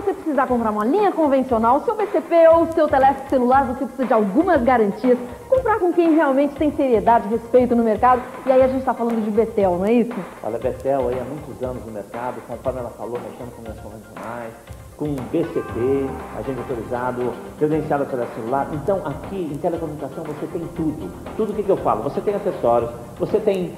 você precisar comprar uma linha convencional, seu BCP ou seu telefone celular, você precisa de algumas garantias. Comprar com quem realmente tem seriedade respeito no mercado. E aí a gente está falando de Betel, não é isso? Olha, Betel aí há muitos anos no mercado, conforme ela falou, mexendo com linhas convencionais com BCP, agente autorizado, credenciado para celular. Então, aqui em telecomunicação você tem tudo. Tudo o que, que eu falo? Você tem acessórios, você tem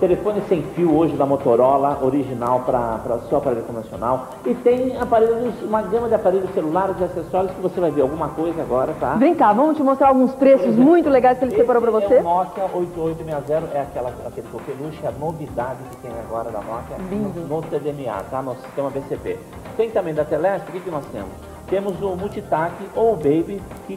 telefone sem fio hoje da Motorola, original para seu aparelho convencional, e tem aparelhos, uma gama de aparelhos celulares e acessórios que você vai ver alguma coisa agora, tá? Vem cá, vamos te mostrar alguns preços exemplo, muito legais que ele separou para você. É o Nokia 8860, é aquela, aquele coqueluche, a novidade que tem agora da Nokia Lindo. no, no TDMA, tá? No sistema BCP. Tem também da Telesp, o que, que nós temos? Temos o Multitac ou o Baby, que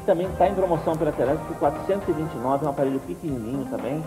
também está em promoção pela Telesp por 429, é um aparelho pequenininho também,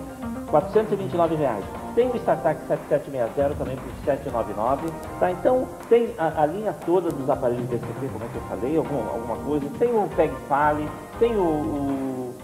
429 reais. Tem o StarTAC 7760 também por 799, tá? Então tem a, a, linha toda dos aparelhos DCP, como é que eu falei, alguma, coisa. Tem o PegFale, tem o, o,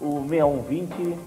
o 6120,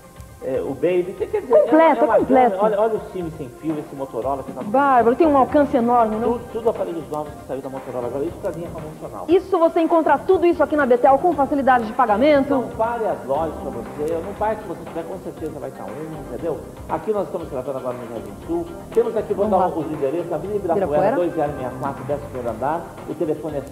é, o Baby, quer dizer, completo, é, é completo. Olha, olha o Sim sem fio, esse Motorola que tá Bárbaro, tem um alcance enorme, não? Tudo, tudo aparelhos novos que saiu da Motorola agora, isso pra linha convencional. Isso você encontra tudo isso aqui na Betel com facilidade de pagamento? São várias lojas pra você, no parque que você tiver, com certeza vai estar um, entendeu? Aqui nós estamos tratando agora no Jardim Sul. Temos aqui, vou dar os endereços, Avenida Ibirapuera, 2064, 11 andar. O telefone é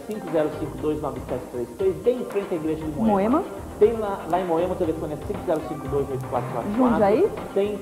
50529733, bem em frente à igreja de Moema. Moema. Tem lá, lá em Moema, o telefone é 50528444. Jundiaí? Tem,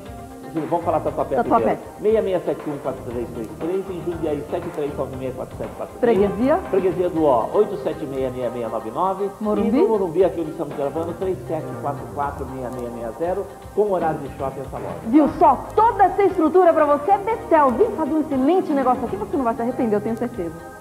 vamos falar Tatuapé Tatuapé. 66714333. Em Jundiaí, 73964743. Freguesia? Freguesia do O, 8766699. Morumbi? E no Morumbi, aqui onde estamos gravando, 37446660, com horário de shopping essa loja. Viu só? Toda essa estrutura para você é Betel. Vem fazer um excelente negócio aqui, você não vai se arrepender, eu tenho certeza.